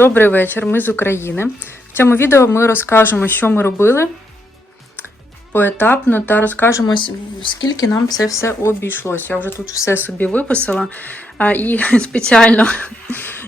Добрий вечір, ми з України. В цьому відео ми розкажемо, що ми робили поетапно та розкажемо, скільки нам це все обійшлось. Я вже тут все собі виписала а, і спеціально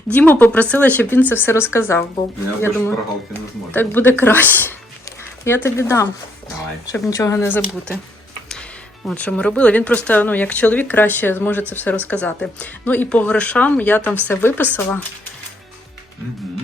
Діму попросила, щоб він це все розказав, бо Я, я думаю, не так буде краще. Я тобі дам, Давай. щоб нічого не забути. От що ми робили. Він просто, ну, як чоловік, краще зможе це все розказати. Ну і по грошам я там все виписала, Угу.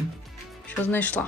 що знайшла.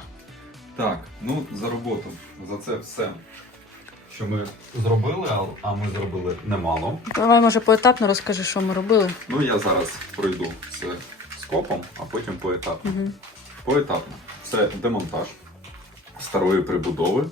Так, ну за роботу. За це все, що ми зробили, а, а ми зробили немало. Давай, може, поетапно розкажи, що ми робили. Ну я зараз пройду це скопом, а потім поетапно. Угу. Поетапно. Це демонтаж старої прибудови.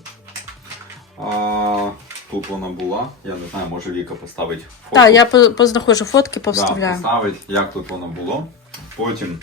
А, тут вона була. Я не знаю, може Віка поставить фото. Так, я по- познаходжу фотки, Да, повставляю. поставить, як тут воно було. Потім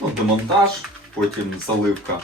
ну, демонтаж, потім заливка е,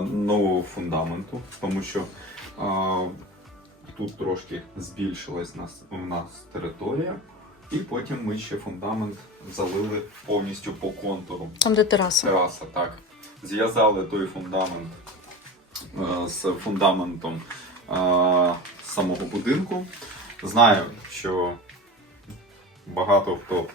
нового фундаменту, тому що е, тут трошки збільшилась нас, у нас територія. І потім ми ще фундамент залили повністю по контуру. Там, де тераса. Тераса, так. Зв'язали той фундамент е, з фундаментом е, самого будинку. Знаю, що багато хто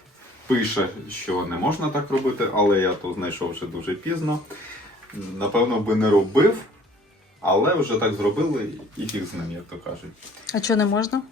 пише, що не можна так робити, але я то знайшов вже дуже пізно. Напевно, би не робив, але вже так зробили і фіг з ним, як то кажуть. А чого не можна?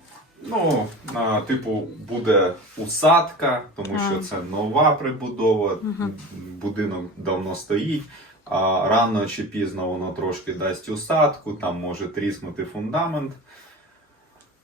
Ну, а, типу, буде усадка, тому А. що це нова прибудова, Мгм. будинок давно стоїть. А рано чи пізно воно трошки дасть усадку, там може тріснути фундамент.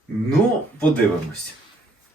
Ну, подивимось.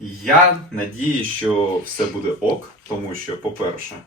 Я надію, що все буде ок, тому що, по-перше,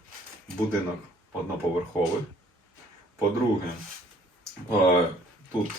будинок одноповерховий. По-друге, е, тут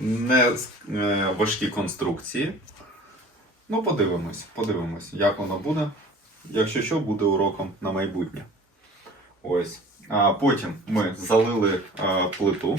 не е, важкі конструкції. Ну, подивимось, подивимось, як воно буде. Якщо що, буде уроком на майбутнє. Ось. А потім ми залили а, плиту.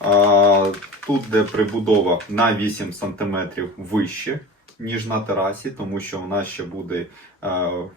А, тут, де прибудова на 8 см вище, ніж на терасі, тому що нас ще буде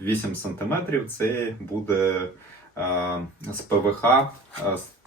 8 см, це буде з ПВХ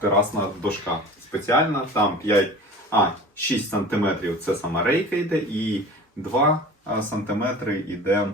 терасна дошка. Спеціальна, там 5, а, 6 см це сама рейка йде, і 2 см йде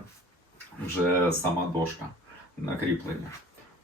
вже сама дошка на кріплення.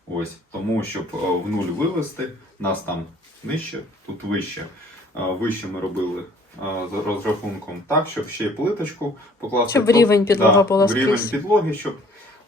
Ось, тому, щоб е, в нуль вивести, нас там нижче, тут вище. Е, Вище ми робили е, з розрахунком так, щоб ще й плиточку покласти. Щоб тут. рівень підлога Да, була Рівень підлоги, щоб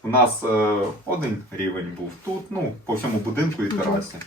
у нас е, один рівень був тут, ну, по всьому будинку і терасі.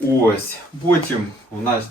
Ось. Потім у нас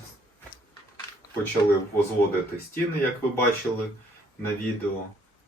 почали возводити стіни, як ви бачили на відео.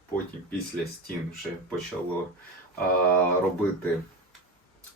Потім після стін вже почало а, робити,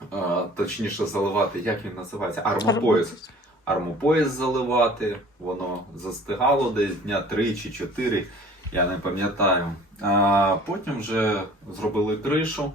а, точніше заливати, як він називається? Армопояс. Армопояс заливати. Воно застигало десь дня 3 чи 4, я не пам'ятаю. А, потім вже зробили кришу.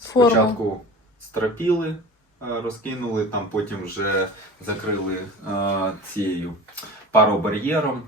Форму. Спочатку стропіли, е, розкинули, там потім вже закрили е, цією паробар'єром.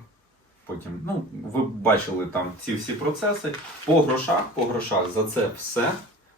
Потім, ну, ви бачили там ці всі процеси. По грошах, по грошах за це все.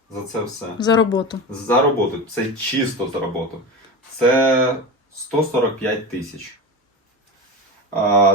За це все. За роботу. За роботу. Це чисто за роботу. Це 145 тисяч.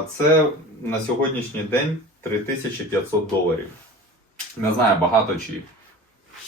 Це на сьогоднішній день 3500 доларів. Не знаю, багато чи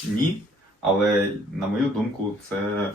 ні, але на мою думку, це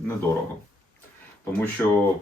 недорого. Тому що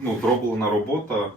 ну, зроблена робота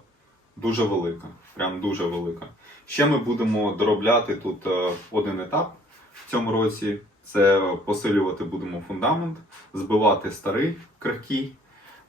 дуже велика. Прям дуже велика. Ще ми будемо доробляти тут е, один етап в цьому році. Це посилювати будемо фундамент, збивати старий крихкий,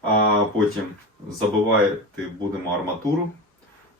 а потім забивати будемо арматуру.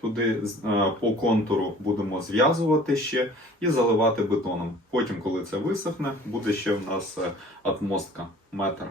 Туди е, по контуру будемо зв'язувати ще і заливати бетоном. Потім, коли це висохне, буде ще в нас е, отмостка метр,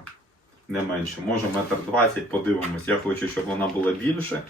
не менше. Може метр двадцять, подивимось. Я хочу, щоб вона була більше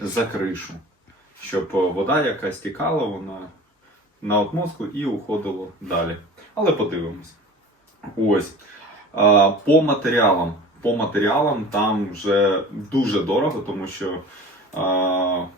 за кришу. Щоб е, вода, яка стікала, вона на отмостку і уходила далі. Але подивимось. Ось. По матеріалам. По матеріалам там вже дуже дорого, тому що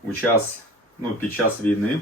у час, ну, під час війни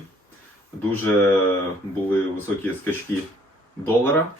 дуже були високі скачки долара.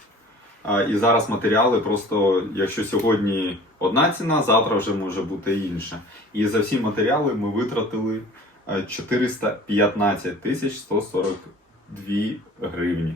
І зараз матеріали просто, якщо сьогодні одна ціна, завтра вже може бути інша. І за всі матеріали ми витратили е, 415 тисяч 142 гривні.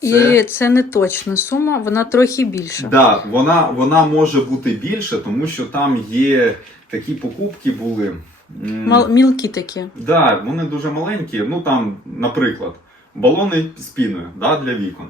І це не точна сума, вона трохи більша. Да, вона, вона може бути більше, тому що там є такі покупки були. Мал- мілкі такі. Да, вони дуже маленькі. Ну там, наприклад, балони з піною да, для вікон.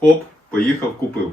Хоп, поїхав, купив.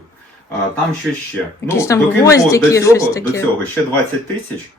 А, там що ще? Якісь там докинемо гвоздики, до цього, щось до цього ще 20 тисяч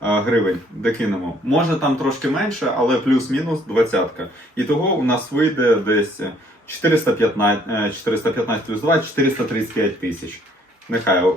гривень докинемо. Може там трошки менше, але плюс-мінус двадцятка. І того у нас вийде десь 415, е, 415 плюс 2, 435 тисяч. Нехай о,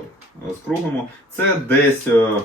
скруглимо. Це десь. е,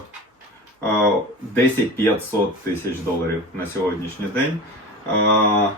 е, 10 500 тисяч доларів на сьогоднішній день. Е,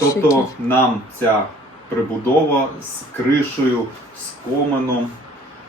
Тобто нам ця прибудова з кришею, з коменом,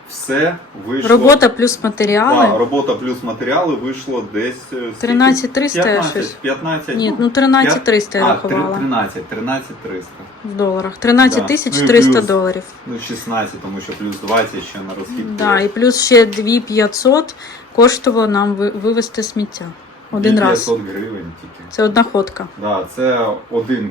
все вийшло. Робота плюс матеріали. Да, робота плюс матеріали вийшло десь е, скільки? 13 300 15, щось. 15, Ні, ну 13 300 я рахувала 13, 13 300. в доларах. 13 Да. тисяч Ну плюс. доларів. Ну, 16, тому що плюс 20 ще на розхід. Да, і плюс ще 2500 коштувало нам ви- вивезти сміття. Один раз. 500 гривень тільки. Це одна ходка. Да, це один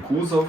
кузов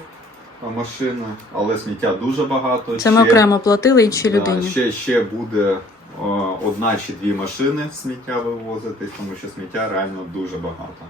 а, машини, але сміття дуже багато. Це ми окремо платили іншій да, людині. ще, ще буде о, одна чи дві машини сміття вивозитись, тому що сміття реально дуже багато.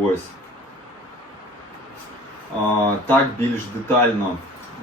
Ось. А, так більш детально.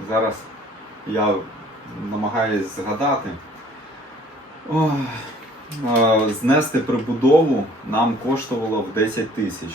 Зараз я намагаюсь згадати. Ох, а, знести прибудову нам коштувало в 10 тисяч.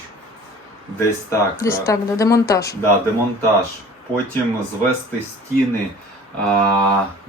Десь так. Десь так, да, демонтаж. Да, демонтаж. Потім звести стіни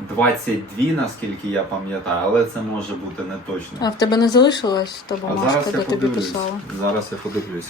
22, наскільки я пам'ятаю, але це може бути не точно. А в тебе не залишилось та А бумажка, зараз де я тобі подивлюсь. писала? Зараз я подивлюсь.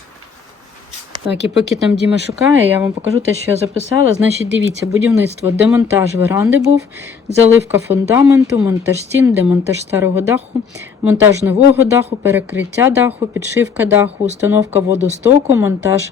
Так, і поки там Діма шукає, я вам покажу те, що я записала. Значить, дивіться, будівництво, демонтаж веранди був, заливка фундаменту, монтаж стін, демонтаж старого даху, монтаж нового даху, перекриття даху, підшивка даху, установка водостоку, монтаж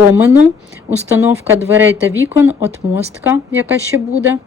комену, установка дверей та вікон, отмостка, яка ще буде,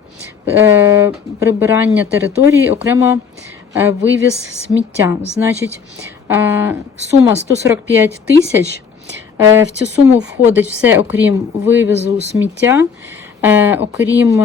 е, прибирання території, окремо е, вивіз сміття. Значить, е, сума 145 тисяч. В цю суму входить все, окрім вивезу сміття, окрім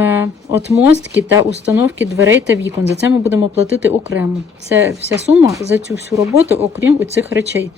отмостки та установки дверей та вікон. За це ми будемо платити окремо. Це вся сума за цю всю роботу, окрім цих речей.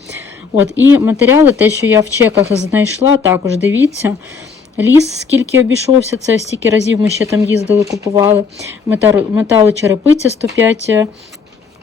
От і матеріали, те, що я в чеках знайшла, також дивіться. Ліс, скільки обійшовся, це стільки разів ми ще там їздили, купували. Метал, метали черепиця 105, е,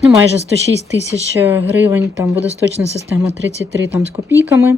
ну майже 106 тисяч е, гривень. Там водосточна система 33 там з копійками.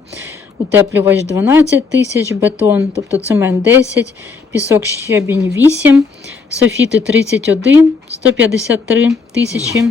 Утеплювач 12 тисяч, бетон, тобто цемент 10, пісок щебінь 8, софіти 31, 153 тисячі,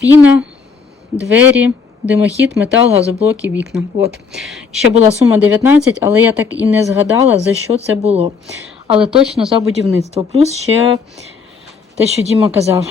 піна, двері, димохід, метал, газоблоки, вікна. От. Ще була сума 19, але я так і не згадала, за що це було. Але точно за будівництво. Плюс ще те, що Діма казав,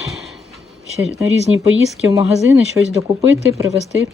ще різні поїздки в магазини, щось докупити, привезти.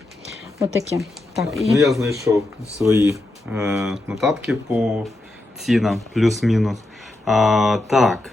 Отаке. Так, і... Ну, я знайшов свої е, нотатки по цінам, плюс-мінус. А, так.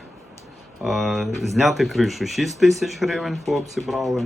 Зняти кришу 6 тисяч гривень хлопці брали.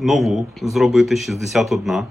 Нову зробити 61.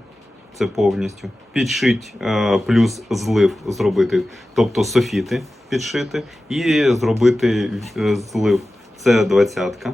Це повністю. Підшить е, плюс злив зробити, тобто софіти підшити. І зробити е, злив. Це 20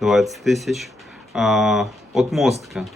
20 тисяч. Отмостка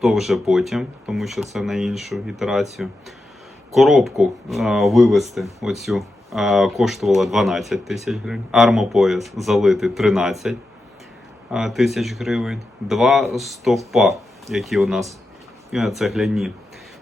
то вже потім, тому що це на іншу ітерацію. Коробку е, вивести оцю е, коштувало 12 тисяч гривень. Армопояс залити 13 е, тисяч гривень. Два стовпа, які у нас е, цегляні,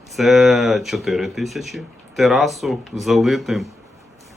це 4 тисячі. Терасу залити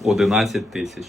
11 тисяч.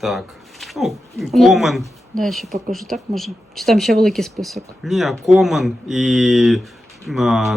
Так. Ну, комен. Да, я ще покажу, так може? Чи там ще великий список? Ні, комен і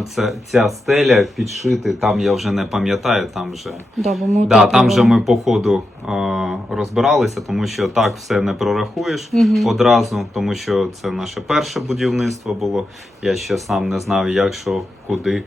це, ця стеля підшити, там я вже не пам'ятаю, там вже. Да, бо ми Да, там вже ми по ходу а, розбиралися, тому що так все не прорахуєш Мгм. одразу, тому що це наше перше будівництво було. Я ще сам не знав, як що, куди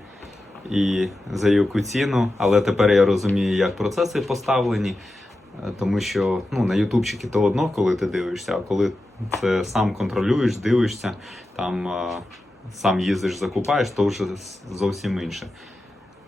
і за яку ціну. Але тепер я розумію, як процеси поставлені. Е, Тому що ну, на ютубчики то одно, коли ти дивишся, а коли це сам контролюєш, дивишся, там е, сам їздиш, закупаєш, то вже зовсім інше.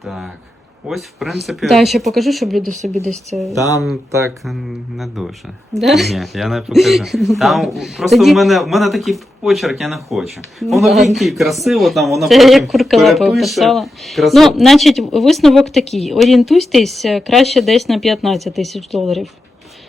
Так. Ось, в принципі, Так, ще покажу, щоб люди собі десь це. там так не дуже. Да? Ні, я не покажу. Там просто Тоді- в мене, в мене такий почерк, я не хочу. Ну, Воно віки, красиво, там воно Це потім як куркала перепише. Красиво. Ну, значить, висновок такий: орієнтуйтесь е, краще десь на 15 тисяч доларів.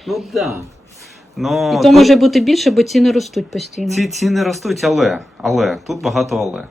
Ну да. Ну, І то тут може бути більше, бо ціни ростуть постійно. Ці ціни ростуть, але, але тут багато але.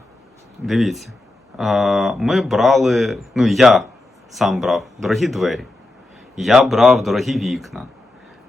Дивіться. А, ми брали, ну я сам брав дорогі двері. Я брав дорогі вікна.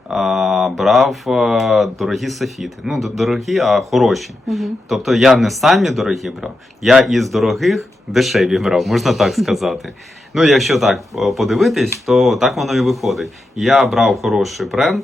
А, брав а, дорогі софіти. Ну, дорогі, а хороші. Угу. Тобто я не самі дорогі брав, я із дорогих дешеві брав, можна так сказати. Ну, якщо так подивитись, то так воно і виходить. Я брав хороший бренд,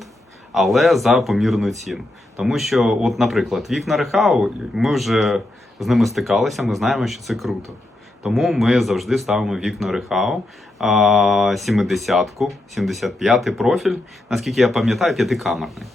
але за помірну ціну. Тому що, от, наприклад, вікна Рехау, ми вже з ними стикалися, ми знаємо, що це круто. Тому ми завжди ставимо вікна Рехау, 70-ку, 75-й профіль, наскільки я пам'ятаю, п'ятикамерний.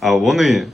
А вони,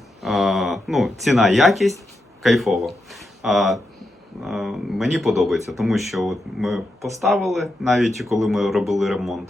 ну, ціна, якість кайфово. А, а, мені подобається, тому що от ми поставили, навіть коли ми робили ремонт.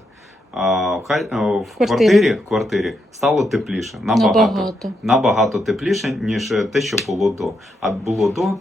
А, в, хай- в квартирі. квартирі, стало тепліше, набагато. Набагато. Набагато тепліше, ніж те, що було до. А було до,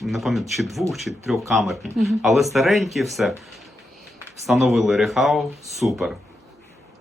не пам'ятаю, чи двох, чи трьохкамерні. Угу. Але старенькі все. Встановили рехау, супер.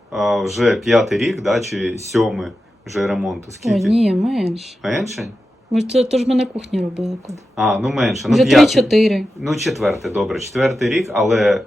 А, вже п'ятий рік, да, чи сьомий вже ремонту. О, Скільки? ні, менше. Менше? Ми ж це теж ми на кухні робили. коли. А, ну менше. Ну, Вже п'ятий. 3-4. Ну, четвертий, добре. Четвертий рік, але е,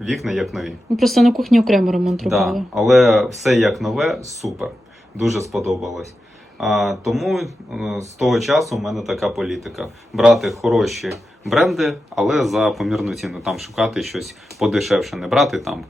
вікна як нові. Ми просто на кухні окремо ремонт Да, але все як нове, супер. Дуже сподобалось. А, тому е, з того часу в мене така політика: брати хороші бренди, але за помірну ціну. Там шукати щось подешевше, не брати там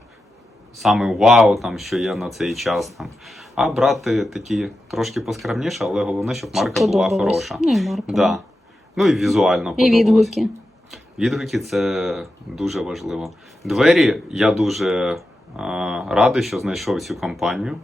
саме вау, там, що є на цей час. Там, а брати такі трошки поскромніше, але головне, щоб Щоб марка була хороша. Ну і марка. Да. Ну і візуально І подобалось. відгуки. Відгуки це дуже важливо. Двері я дуже радий, що знайшов цю компанію.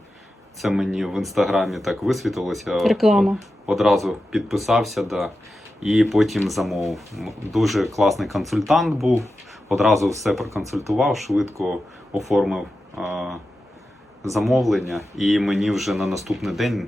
Це мені в інстаграмі так висвітилося. Реклама. Одразу підписався, да. І потім замовив. Дуже класний консультант був. Одразу все проконсультував, швидко оформив е, замовлення, і мені вже на наступний день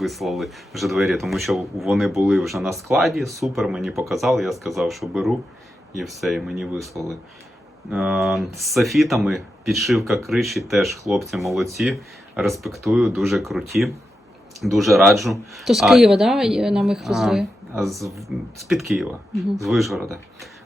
вислали вже двері, тому що вони були вже на складі. Супер, мені показали. Я сказав, що беру, і все, і мені вислали. Е, З софітами підшивка криші теж хлопці молодці. Респектую, дуже круті. Дуже раджу. То з А- Києва, да, нам їх везли. А, з, з-під Києва, Угу. з Вишгорода.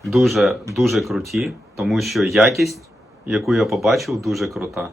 Дуже, дуже круті, тому що якість, яку я побачив, дуже крута.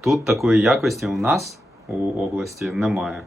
Тут такої якості у нас у області немає.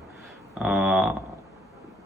А,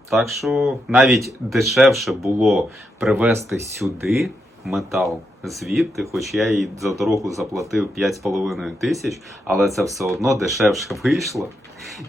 так що навіть дешевше було привезти сюди метал звідти, хоч я їй за дорогу заплатив 5,5 тисяч, але це все одно дешевше вийшло,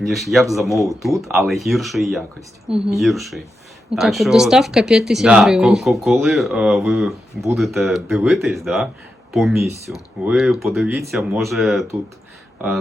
ніж я б замовив тут, але гіршої якості. Угу. Гіршої. Так, Так от що- доставка 5 тисяч Да, гривень. ко- ко- коли е, ви будете дивитись да, по місцю, ви подивіться, може тут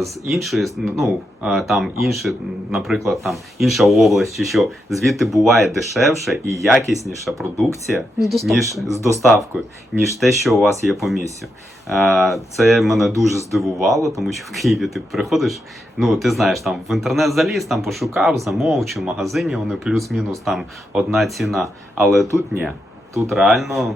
з іншої, ну там інші, наприклад, там інша область, чи що звідти буває дешевше і якісніша продукція, З доставкою. ніж з доставкою, ніж те, що у вас є по місцю. Е, Це мене дуже здивувало, тому що в Києві ти приходиш. Ну, ти знаєш, там в інтернет заліз, там пошукав, замовив, чи в магазині вони плюс-мінус там одна ціна. Але тут ні. Тут реально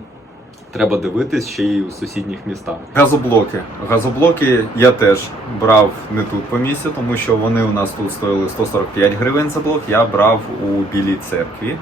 треба дивитись ще й у сусідніх містах. Газоблоки. Газоблоки я теж брав не тут по місцю, тому що вони у нас тут стоїли 145 гривень за блок. Я брав у Білій церкві.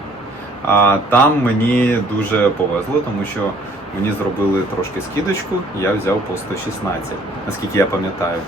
А там мені дуже повезло, тому що мені зробили трошки скидочку, я взяв по 116, наскільки я пам'ятаю.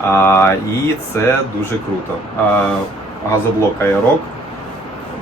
А, і це дуже круто. А, газоблок Aerox,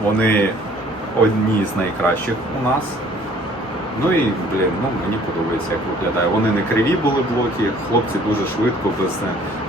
вони одні з найкращих у нас. Ну і блін, ну мені подобається, як виглядає. Вони не криві були блоки, хлопці дуже швидко, без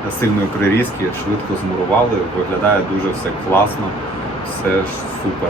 е, сильної прирізки, швидко змурували. Виглядає дуже все класно, все супер.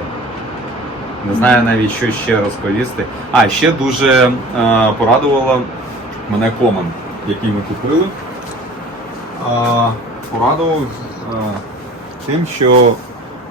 Не знаю навіть, що ще розповісти. А, ще дуже е, порадувала мене комен, який ми купили. А, порадував е, тим, що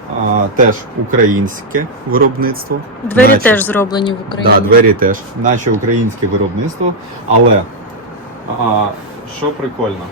е, теж українське виробництво. Двері Наче- теж зроблені в Україні. Да, двері теж, наче українське виробництво, але а, що прикольно,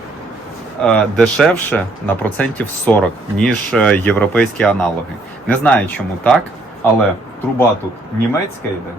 е, дешевше на процентів 40, ніж е, європейські аналоги. Не знаю, чому так, але труба тут німецька йде,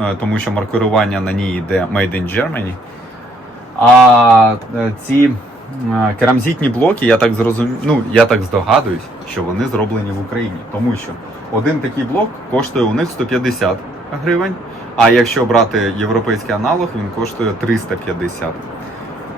е, тому що маркування на ній йде Made in Germany. А ці керамзитні блоки, я так зрозумів, ну я так здогадуюсь, що вони зроблені в Україні, тому що один такий блок коштує у них 150 гривень. А якщо брати європейський аналог, він коштує 350.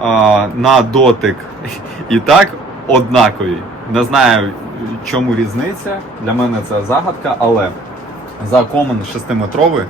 А, на дотик і так однакові. Не знаю, чому різниця. Для мене це загадка, але за комен 6-метровий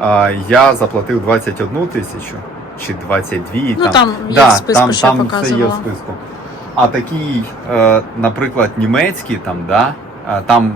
а, я заплатив 21 тисячу чи 22. Ну, там є в списку, там, що я там все є в показувала. списку. А такий, е, наприклад, німецький, там, да, е, там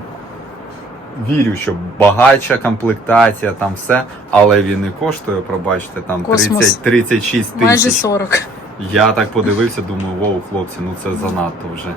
вірю, що багатша комплектація, там все, але він і коштує, пробачте, там Космос. 30, 36 тисяч. Майже 40. Я так подивився, думаю, воу, хлопці, ну це занадто вже.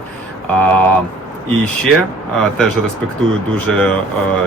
А, і ще а, теж респектую дуже е,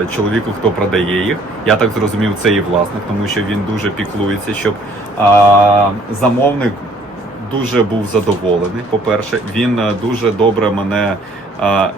чоловіку, хто продає їх. Я так зрозумів, це і власник, тому що він дуже піклується, щоб а, замовник дуже був задоволений. По-перше, він е, дуже добре мене. А,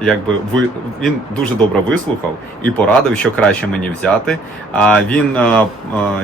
Якби ви він дуже добре вислухав і порадив, що краще мені взяти. А він е, е,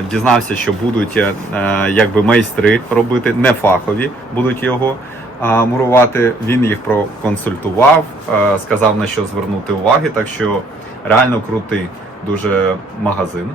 дізнався, що будуть е, е, якби майстри робити, не фахові будуть його е, мурувати. Він їх проконсультував, е, сказав на що звернути уваги. Так що реально крутий дуже магазин.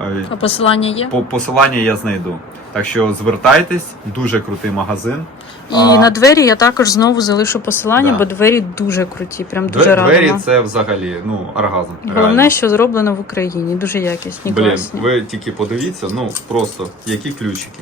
Е, А посилання є? По посилання я знайду. Так що звертайтесь, дуже крутий магазин. І А. на двері я також знову залишу посилання, Да. бо двері дуже круті, прям дуже Двері, двері радимо. це взагалі ну оргазм. Головне, реально. що зроблено в Україні, дуже якісні, Блін, класні. ви тільки подивіться, ну просто які ключики.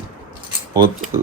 От е,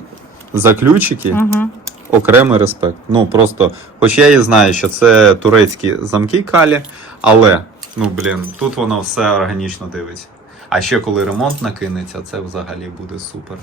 за ключики Угу. окремий респект. Ну просто, хоч я і знаю, що це турецькі замки калі, але ну блін, тут воно все органічно дивиться. А ще коли ремонт накинеться, це взагалі буде супер.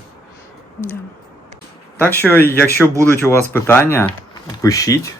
Да. Так що, якщо будуть у вас питання, пишіть.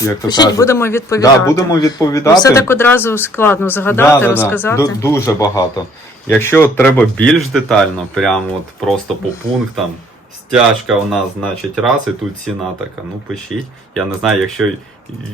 Як то Пишіть, кажуть. будемо відповідати. Да, будемо Бо відповідати. Все так одразу складно згадати, розказати. Ду- Дуже багато. Якщо треба більш детально, прямо от просто по пунктам. Стяжка у нас, значить, раз, і тут ціна така. Ну, пишіть. Я не знаю, якщо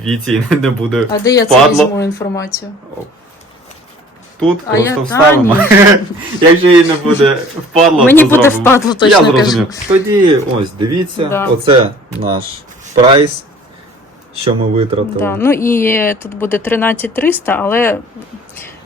віці не буде А де я це візьму інформацію? Тут, А просто я- вставимо. якщо її не буде впадло, Мені то буде зробимо. впадло, точно Я кажу. Тоді ось, дивіться, Да. оце наш прайс, що ми витратили. Да. Ну і е, тут буде 13 300, але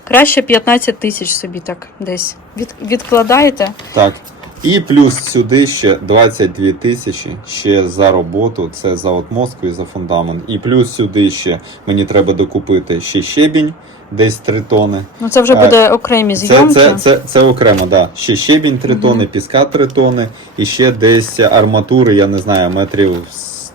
краще 15 тисяч собі так десь від, відкладаєте. Так. І плюс сюди ще 22 тисячі ще за роботу, це за отмостку і за фундамент. І плюс сюди ще мені треба докупити ще щебінь, десь 3 тони. Ну це вже А, буде окремі Це, зйомки. це, це, це окремо, да. Ще щебінь 3 Мгм. тони, піска 3 тони, і ще десь арматури, я не знаю, метрів з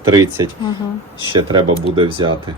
30 Угу. ще треба буде взяти.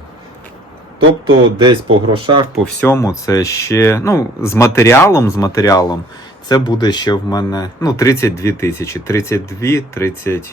Тобто десь по грошах, по всьому, це ще, ну, з матеріалом, з матеріалом, це буде ще в мене, ну, 32 тисячі, 32, 30,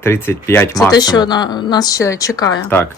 35 Це те, що на, нас ще чекає. Так.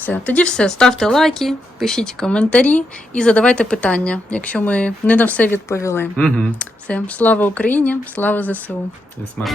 Все. Тоді все. Ставте лайки, пишіть коментарі і задавайте питання, якщо ми не на все відповіли. Угу. Все. Слава Україні, слава ЗСУ. І смерть.